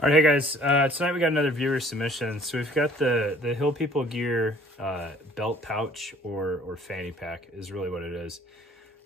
All right, hey guys. Uh, tonight we got another viewer submission. So we've got the the Hill People Gear uh, belt pouch or or fanny pack is really what it is,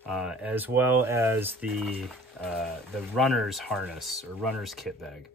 uh, as well as the uh, the runner's harness or runner's kit bag.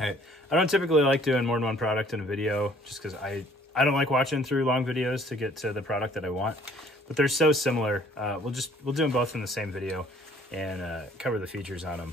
All right. I don't typically like doing more than one product in a video just because I I don't like watching through long videos to get to the product that I want, but they're so similar. Uh, we'll just we'll do them both in the same video and uh, cover the features on them.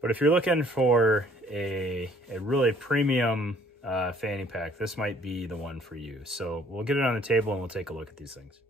But if you're looking for a, a really premium uh, fanny pack, this might be the one for you. So we'll get it on the table and we'll take a look at these things.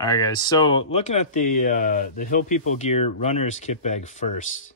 All right, guys. So looking at the uh, the Hill People Gear Runner's kit bag first,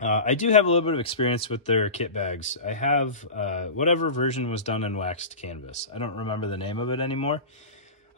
uh, I do have a little bit of experience with their kit bags. I have uh, whatever version was done in waxed canvas. I don't remember the name of it anymore.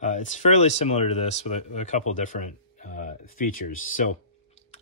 Uh, it's fairly similar to this with a, a couple different uh, features. So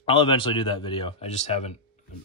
I'll eventually do that video. I just haven't,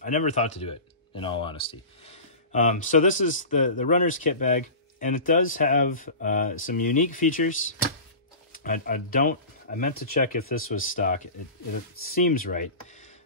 I never thought to do it, in all honesty. Um, so this is the, the runner's kit bag, and it does have uh, some unique features. I, I, don't, I meant to check if this was stock. It, it seems right,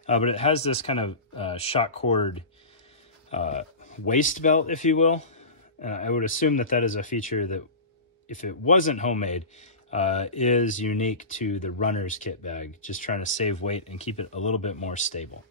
uh, but it has this kind of uh, shock cord uh, waist belt, if you will. Uh, I would assume that that is a feature that, if it wasn't homemade, uh, is unique to the runner's kit bag, just trying to save weight and keep it a little bit more stable.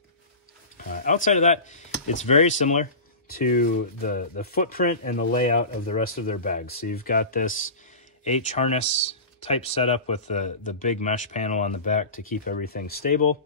Uh, outside of that, it's very similar to the, the footprint and the layout of the rest of their bags. So you've got this H harness type setup with the, the big mesh panel on the back to keep everything stable.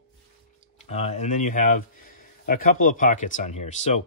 Uh, and then you have a couple of pockets on here. So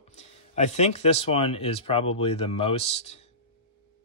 I think this one is probably the most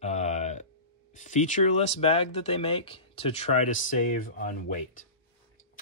uh, featureless bag that they make to try to save on weight.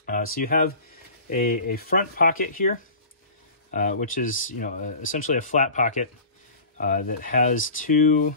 Uh, so you have a, a front pocket here, uh, which is you know essentially a flat pocket uh, that has two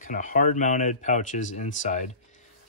kind of hard mounted pouches inside.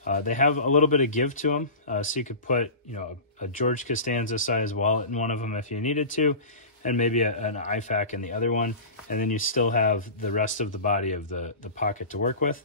Uh, they have a little bit of give to them, uh, so you could put you know a, a, George Costanza size wallet in one of them if you needed to, and maybe a, an IFAK in the other one, and then you still have the rest of the body of the the pocket to work with.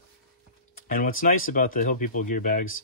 And what's nice about the Hill People gear bags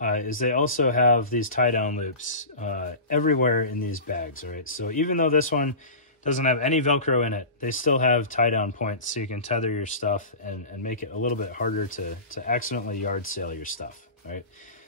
uh, is they also have these tie down loops uh, everywhere in these bags, all right? So even though this one doesn't have any Velcro in it, they still have tie down points so you can tether your stuff and, and make it a little bit harder to, to accidentally yard sale your stuff, all right?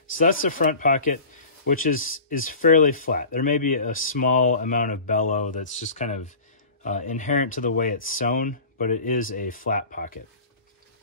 So that's the front pocket, which is, is fairly flat. There may be a small amount of bellow that's just kind of uh, inherent to the way it's sewn, but it is a flat pocket.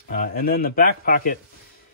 Uh, and then the back pocket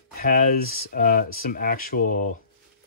has uh, some actual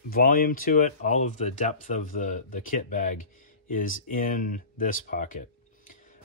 volume to it. All of the depth of the, the kit bag is in this pocket.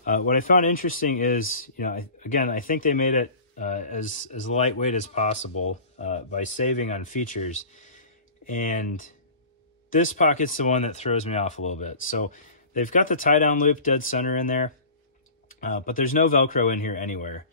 Uh, what I found interesting is, you know, I, again, I think they made it uh, as, as lightweight as possible uh, by saving on features. And this pocket's the one that throws me off a little bit. So they've got the tie down loop dead center in there, uh, but there's no Velcro in here anywhere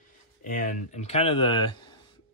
and and kind of the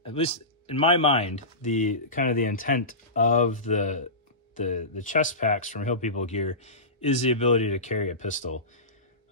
at least in my mind the kind of the intent of the the the chest packs from Hill People Gear is the ability to carry a pistol.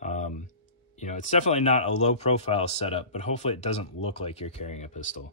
Um, you know, it's definitely not a low profile setup, but hopefully it doesn't look like you're carrying a pistol.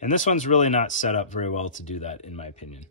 And this one's really not set up very well to do that, in my opinion.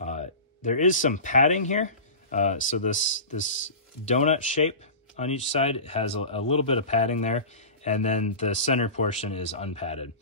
Uh, there is some padding here. Uh, so this this donut shape on each side has a, a little bit of padding there and then the center portion is unpadded.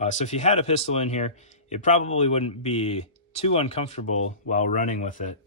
Uh, so if you had a pistol in here, it probably wouldn't be too uncomfortable while running with it,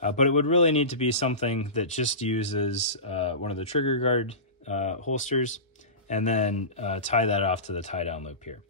uh, but it would really need to be something that just uses uh, one of the trigger guard uh, holsters and then uh, tie that off to the tie down loop here.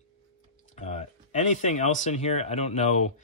Uh, anything else in here, I don't know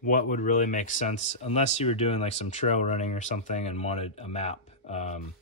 what would really make sense unless you were doing like some trail running or something and wanted a map. Um,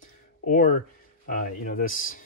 or, you know, this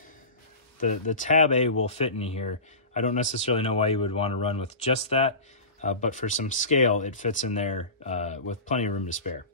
the, the tab A will fit in here. I don't necessarily know why you would want to run with just that, uh, but for some scale, it fits in there uh, with plenty of room to spare.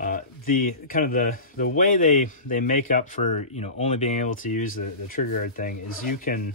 Uh, the kind of the the way they they make up for you know only being able to use the, the trigger guard thing is you can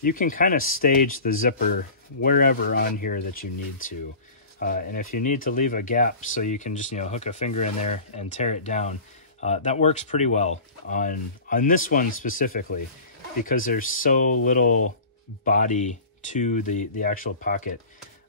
you can kind of stage the zipper wherever on here that you need to uh, and if you need to leave a gap so you can just you know hook a finger in there and tear it down uh, that works pretty well on on this one specifically because there's so little body to the the actual pocket.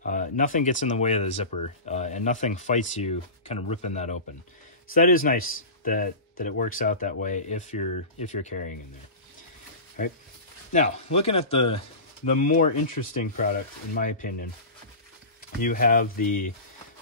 Uh, nothing gets in the way of the zipper, uh, and nothing fights you kind of ripping that open. So that is nice that that it works out that way if you're if you're carrying in there. All right. Now, looking at the the more interesting product, in my opinion, you have the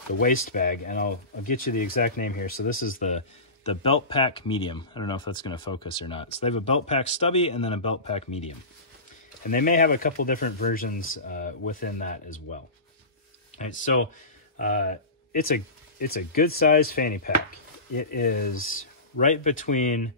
the waist bag, and I'll I'll get you the exact name here. So this is the the belt pack medium. I don't know if that's going to focus or not. So they have a belt pack stubby and then a belt pack medium, and they may have a couple different versions uh, within that as well. All right, so uh, it's a it's a good size fanny pack. It is right between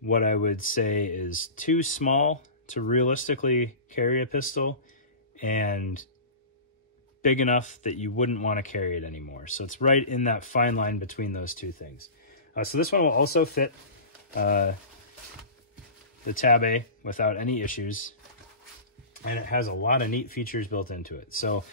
what I would say is too small to realistically carry a pistol and big enough that you wouldn't want to carry it anymore. So it's right in that fine line between those two things. Uh, so this one will also fit uh, the Tab A without any issues. And it has a lot of neat features built into it. So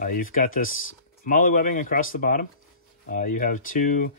uh, you've got this MOLLE webbing across the bottom. Uh, you have two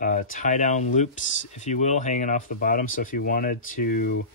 uh, tie down loops, if you will, hanging off the bottom. So if you wanted to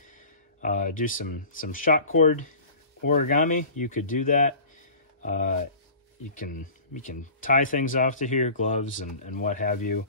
uh, do some, some shock cord origami, you could do that. You can you can tie things off to here, gloves and, and what have you,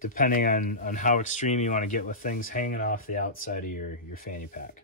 depending on, on how extreme you want to get with things hanging off the outside of your, your fanny pack.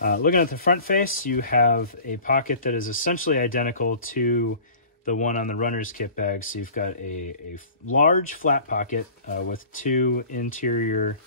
Uh, looking at the front face, you have a pocket that is essentially identical to the one on the runner's kit bag. So you've got a, a large flat pocket uh, with two interior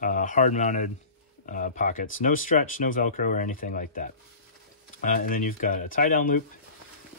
uh, hard-mounted uh, pockets. No stretch, no Velcro or anything like that. Uh, and then you've got a tie-down loop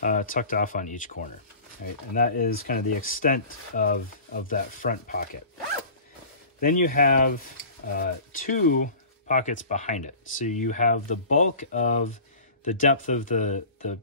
uh, tucked off on each corner. Right? And that is kind of the extent of, of that front pocket. Then you have uh, two pockets behind it. So you have the bulk of the depth of the, the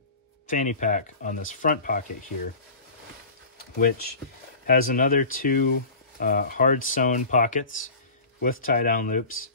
fanny pack on this front pocket here, which has another two uh, hard sewn pockets with tie down loops,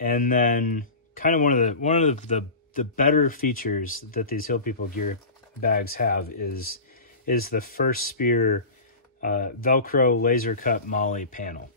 and then kind of one of the one of the, the the better features that these Hill People gear bags have is is the first spear uh, Velcro laser cut MOLLE panel.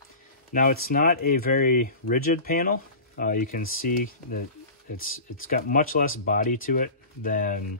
Now it's not a very rigid panel. Uh, you can see that it's it's got much less body to it than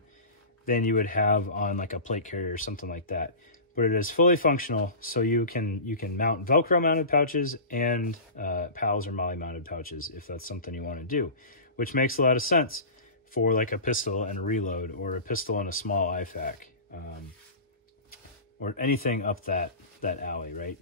than you would have on like a plate carrier or something like that. But it is fully functional, so you can you can mount Velcro mounted pouches and uh, PALs or MOLLE mounted pouches if that's something you want to do, which makes a lot of sense for like a pistol and a reload or a pistol and a small IFAK um, or anything up that that alley, right?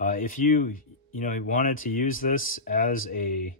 Uh, if you you know wanted to use this as a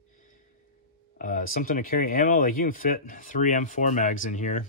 uh, something to carry ammo, like you can fit three M4 mags in here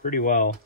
pretty well,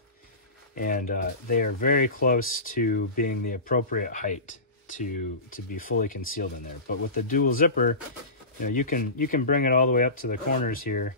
and uh, they are very close to being the appropriate height to to be fully concealed in there. But with the dual zipper, you know you can you can bring it all the way up to the corners here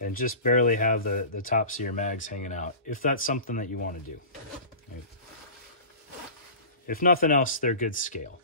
and just barely have the, the tops of your mags hanging out, if that's something that you want to do. If nothing else, they're good scale.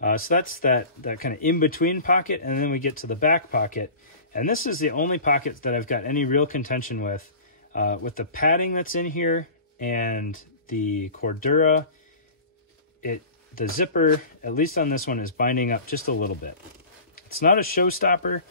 Uh, so that's that, that kind of in-between pocket, and then we get to the back pocket. And this is the only pocket that I've got any real contention with. Uh, with the padding that's in here and the Cordura, it the zipper, at least on this one, is binding up just a little bit. It's not a showstopper,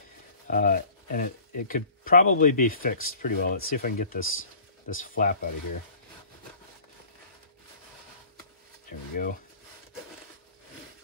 uh, and it, it could probably be fixed pretty well. Let's see if I can get this, this flap out of here. There we go.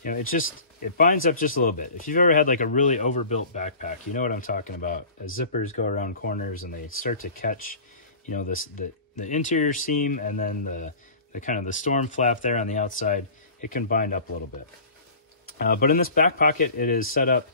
You know, it just, it binds up just a little bit. If you've ever had like a really overbuilt backpack, you know what I'm talking about. As zippers go around corners and they start to catch, you know, this the, the interior seam and then the, the kind of the storm flap there on the outside, it can bind up a little bit. Uh, but in this back pocket, it is set up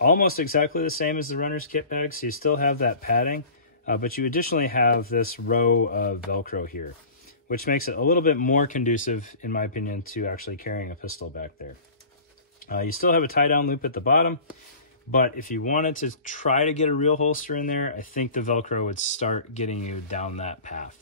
almost exactly the same as the runner's kit bag, so you still have that padding, uh, but you additionally have this row of Velcro here, which makes it a little bit more conducive, in my opinion, to actually carrying a pistol back there. Uh, you still have a tie-down loop at the bottom, but if you wanted to try to get a real holster in there, I think the Velcro would start getting you down that path.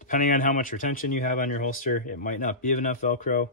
Depending on how much retention you have on your holster, it might not be enough Velcro,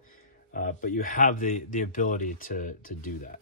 uh, but you have the, the ability to, to do that,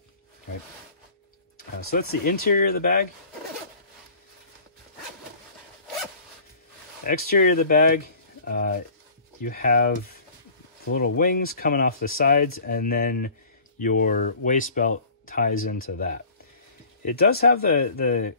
right? Uh, so that's the interior of the bag. Exterior of the bag, uh, you have the little wings coming off the sides, and then your waist belt ties into that. It does have the the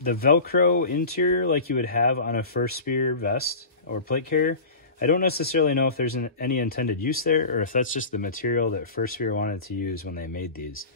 the Velcro interior like you would have on a first spear vest or plate carrier. I don't necessarily know if there's an, any intended use there or if that's just the material that First Spear wanted to use when they made these.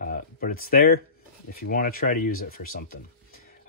Uh, but it's there if you want to try to use it for something.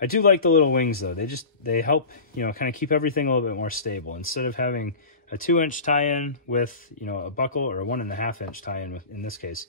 I do like the little wings though. They just they help you know kind of keep everything a little bit more stable instead of having a two inch tie-in with you know a buckle or a one and a half inch tie-in in this case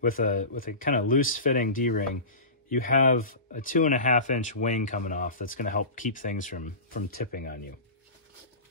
with a with a kind of loose fitting D-ring. You have a two and a half inch wing coming off that's going to help keep things from from tipping on you.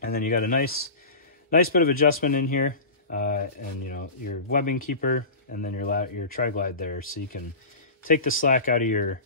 And then you got a nice nice bit of adjustment in here, uh, and you know your webbing keeper, and then your your tri glide there, so you can take the slack out of your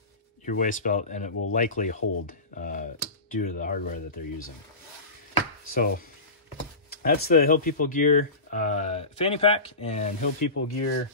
your waist belt and it will likely hold uh, due to the hardware that they're using. So that's the Hill People Gear uh, fanny pack and Hill People Gear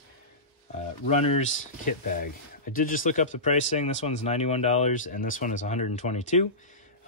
uh, runners kit bag. I did just look up the pricing. This one's $91 and this one is 122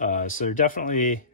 uh, So they're definitely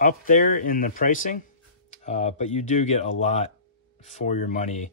up there in the pricing, uh, but you do get a lot for your money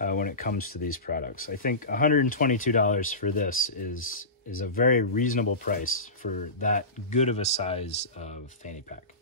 uh, when it comes to these products. I think $122 for this is is a very reasonable price for that good of a size of fanny pack.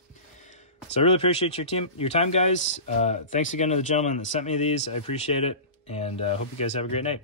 So I really appreciate your team, your time, guys. Uh, thanks again to the gentleman that sent me these. I appreciate it, and uh, hope you guys have a great night.